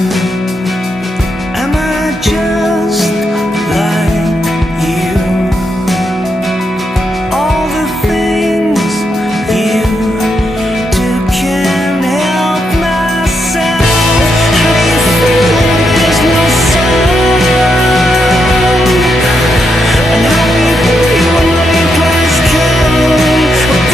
you.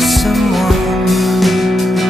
someone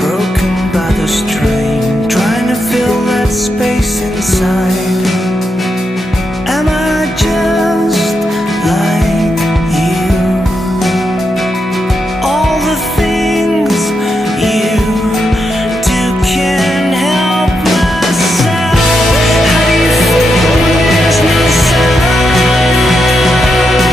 broken by the strain, trying to fill that space inside.